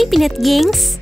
Hai Peanut Gengs!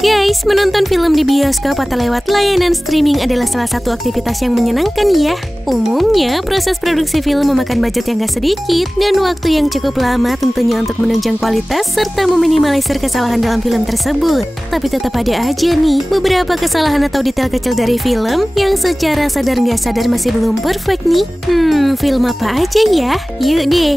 Guys, menonton film di bioskop atau lewat layanan streaming adalah salah satu aktivitas yang menyenangkan ya. Umumnya, proses produksi film memakan budget yang gak sedikit dan waktu yang cukup lama tentunya untuk menunjang kualitas serta meminimalisir kesalahan dalam film tersebut. Tapi tetap ada aja nih beberapa kesalahan atau detail kecil dari film yang secara sadar nggak sadar masih belum perfect nih. Hmm, film apa aja ya? Yuk deh,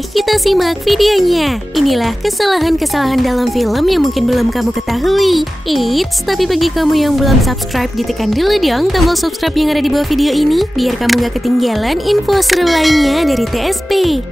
kita simak videonya. Inilah kesalahan-kesalahan dalam film yang mungkin belum kamu ketahui. Eits, tapi bagi kamu yang belum subscribe, ditekan dulu dong tombol subscribe yang ada di bawah video ini, biar kamu gak ketinggalan info seru lainnya dari TSP.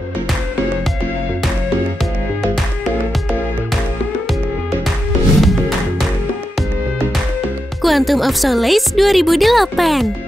Quantum of Solace 2008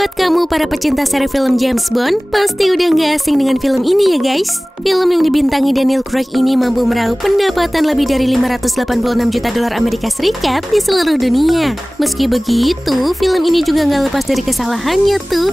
Buat kamu para pecinta seri film James Bond, pasti udah nggak asing dengan film ini ya guys. Film yang dibintangi Daniel Craig ini mampu meraup pendapatan lebih dari 586 juta dolar Amerika Serikat di seluruh dunia. Meski begitu, film ini juga nggak lepas dari kesalahannya tuh.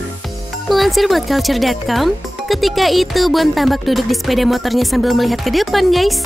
Melansir buat culture.com, ketika itu Bond tampak duduk di sepeda motornya sambil melihat ke depan guys.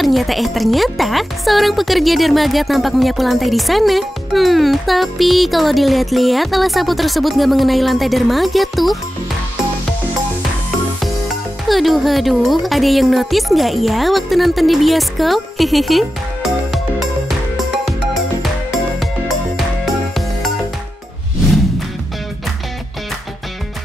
Ternyata eh ternyata, seorang pekerja dermaga tampak menyapu lantai di sana. Hmm, tapi kalau dilihat-lihat alas sapu tersebut nggak mengenai lantai dermaga tuh. Aduh, aduh, ada yang notice nggak ya waktu nonton di bioskop? Hehehe.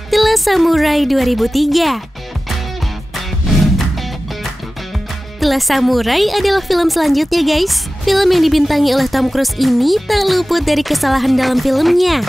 The Samurai 2003 The Samurai adalah film selanjutnya guys. Film yang dibintangi oleh Tom Cruise ini tak luput dari kesalahan dalam filmnya.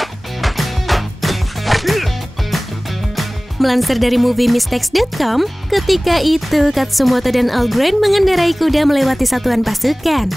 Melansir dari moviemistakes.com, ketika itu Katsumoto dan Algren mengendarai kuda melewati satuan pasukan.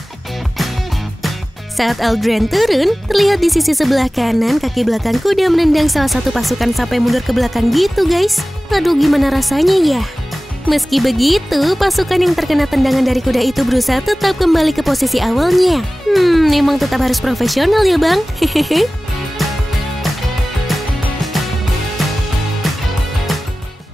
Saat Algren turun, terlihat di sisi sebelah kanan kaki belakang kuda menendang salah satu pasukan sampai mundur ke belakang gitu guys. Aduh gimana rasanya ya? Meski begitu, pasukan yang terkena tendangan dari kuda itu berusaha tetap kembali ke posisi awalnya. Hmm, memang tetap harus profesional ya bang? Hehehe.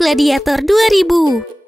Gladiator 2000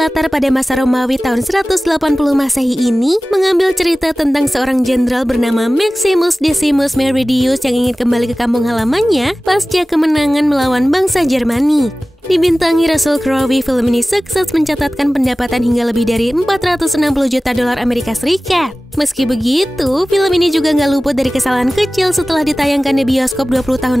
berlatar pada masa Romawi tahun 180 Masehi ini mengambil cerita tentang seorang jenderal bernama Maximus Decimus Meridius yang ingin kembali ke kampung halamannya pasca kemenangan melawan bangsa Jermani. Dibintangi Russell Crowe, film ini sukses mencatatkan pendapatan hingga lebih dari 460 juta dolar Amerika Serikat. Meski begitu, film ini juga nggak luput dari kesalahan kecil setelah ditayangkan di bioskop 20 tahun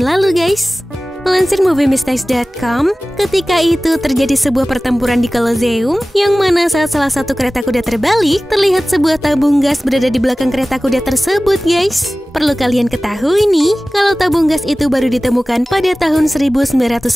lalu guys. Melansir moviemistakes.com, ketika itu terjadi sebuah pertempuran di Colosseum yang mana saat salah satu kereta kuda terbalik, terlihat sebuah tabung gas berada di belakang kereta kuda tersebut, guys. Perlu kalian ketahui nih, kalau tabung gas itu baru ditemukan pada tahun 1910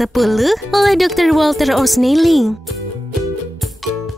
oleh Dr. Walter O'Snelling.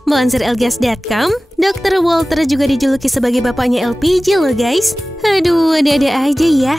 Melansir Elgas.com, Dr. Walter juga dijuluki sebagai bapaknya LPG loh guys. Aduh, ada-ada aja ya.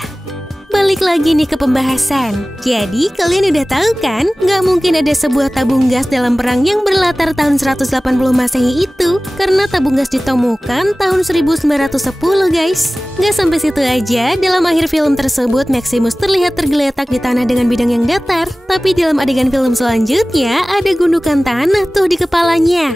Balik lagi nih ke pembahasan. Jadi, kalian udah tahu kan? Nggak mungkin ada sebuah tabung gas dalam perang yang berlatar tahun 180 Masehi itu. Karena tabung gas ditemukan tahun 1910 guys. Nggak sampai situ aja, dalam akhir film tersebut Maximus terlihat tergeletak di tanah dengan bidang yang datar. Tapi dalam adegan film selanjutnya, ada gundukan tanah tuh di kepalanya.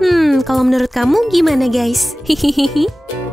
Hmm, kalau menurut kamu gimana guys? Hihihi.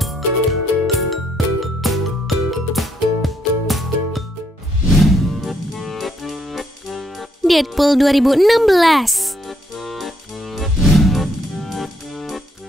Deadpool 2016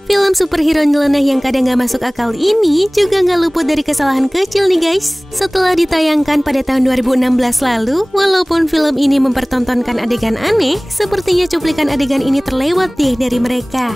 Film superhero nyeleneh yang kadang gak masuk akal ini juga gak luput dari kesalahan kecil nih guys. Setelah ditayangkan pada tahun 2016 lalu, walaupun film ini mempertontonkan adegan aneh, sepertinya cuplikan adegan ini terlewat deh dari mereka.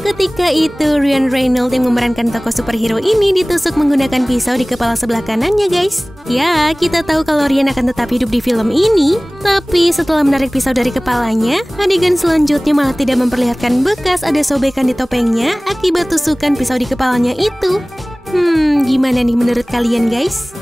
Ketika itu, Ryan Reynolds yang memerankan tokoh superhero ini ditusuk menggunakan pisau di kepala sebelah kanannya guys. Ya, kita tahu kalau Ryan akan tetap hidup di film ini, tapi setelah menarik pisau dari kepalanya, adegan selanjutnya malah tidak memperlihatkan bekas ada sobekan di topengnya akibat tusukan pisau di kepalanya itu. Hmm, gimana nih menurut kalian guys?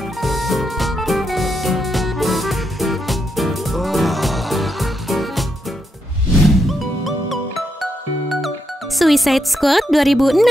Suicide Squad 2016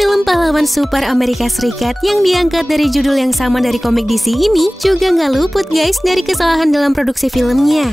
Film pahlawan super Amerika Serikat yang diangkat dari judul yang sama dari komik DC ini juga nggak luput guys dari kesalahan dalam produksi filmnya.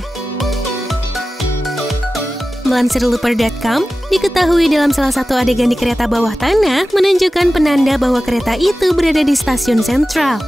Melansir Looper.com, diketahui dalam salah satu adegan di kereta bawah tanah menunjukkan penanda bahwa kereta itu berada di stasiun sentral.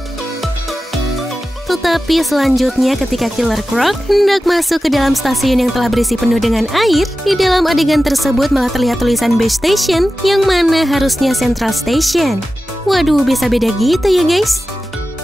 Tetapi selanjutnya ketika Killer Croc hendak masuk ke dalam stasiun yang telah berisi penuh dengan air, di dalam adegan tersebut malah terlihat tulisan Base Station yang mana harusnya Central Station. Waduh, bisa beda gitu ya guys.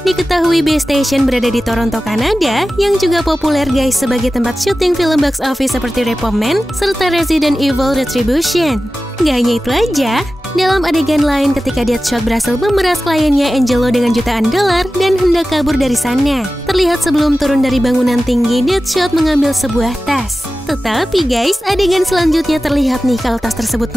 Diketahui Base Station berada di Toronto, Kanada, yang juga populer guys sebagai tempat syuting film box office seperti Repo Man serta Resident Evil Retribution. Gak hanya itu aja, dalam adegan lain ketika Deadshot berhasil memeras kliennya Angelo dengan jutaan dolar dan hendak kabur dari sana. Terlihat sebelum turun dari bangunan tinggi, Deadshot mengambil sebuah tas. Tetapi guys, adegan selanjutnya terlihat nih kalau tas tersebut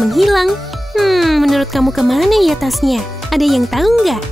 menghilang. Hmm, menurut kamu ke mana ya tasnya? Ada yang tahu nggak?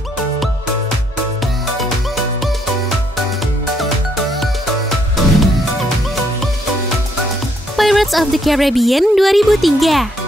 Pirates of the Caribbean 2003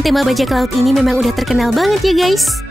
Dengan tema bajak laut ini memang udah terkenal banget ya guys.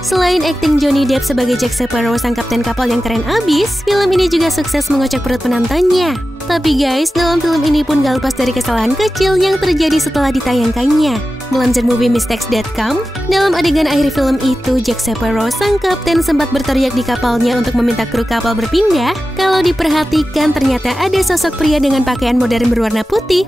Selain akting Johnny Depp sebagai Jack Sparrow sang kapten kapal yang keren abis, film ini juga sukses mengocok perut penontonnya. Tapi guys, dalam film ini pun gak lepas dari kesalahan kecil yang terjadi setelah ditayangkannya. Melansir moviemistakes.com, dalam adegan akhir film itu, Jack Sparrow, sang kapten sempat berteriak di kapalnya untuk meminta kru kapal berpindah. Kalau diperhatikan, ternyata ada sosok pria dengan pakaian modern berwarna putih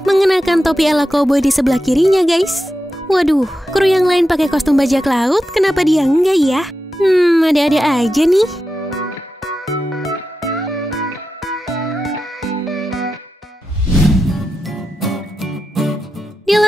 mengenakan topi ala cowboy di sebelah kirinya, guys. Waduh, kru yang lain pakai kostum bajak laut, kenapa dia enggak ya? Hmm, ada-ada aja nih.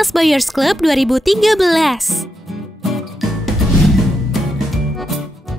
Dallas Buyers Club 2013.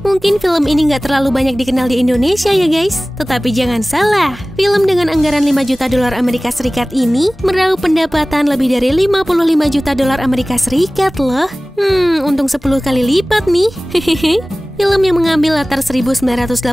Mungkin film ini nggak terlalu banyak dikenal di Indonesia ya guys. Tetapi jangan salah, film dengan anggaran 5 juta dolar Amerika Serikat ini meraup pendapatan lebih dari 55 juta dolar Amerika Serikat loh. Hmm, untung 10 kali lipat nih. Hehehe. Film yang mengambil latar 1985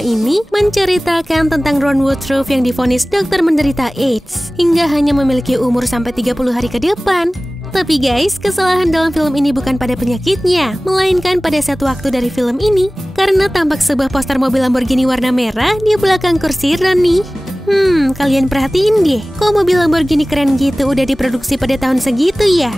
ini menceritakan tentang Ron Woodruff yang difonis dokter menderita AIDS hingga hanya memiliki umur sampai 30 hari ke depan. Tapi guys, kesalahan dalam film ini bukan pada penyakitnya, melainkan pada satu waktu dari film ini. Karena tampak sebuah poster mobil Lamborghini warna merah di belakang kursi Ron nih. Hmm, kalian perhatiin deh, kok mobil Lamborghini keren gitu udah diproduksi pada tahun segitu ya?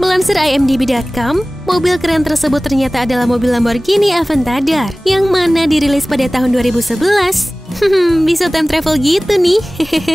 Melansir IMDb.com, mobil keren tersebut ternyata adalah mobil Lamborghini Aventador yang mana dirilis pada tahun 2011. Hmm, bisa time travel gitu nih.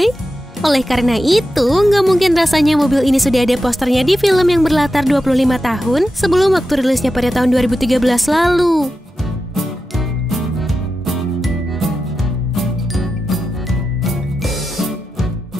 Oleh karena itu, nggak mungkin rasanya mobil ini sudah ada posternya di film yang berlatar 25 tahun sebelum waktu rilisnya pada tahun 2013 lalu.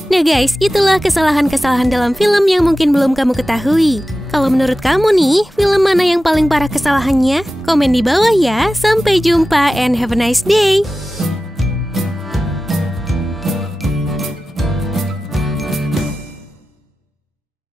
Nah guys, itulah kesalahan-kesalahan dalam film yang mungkin belum kamu ketahui. Kalau menurut kamu nih, film mana yang paling parah kesalahannya? Komen di bawah ya. Sampai jumpa and have a nice day.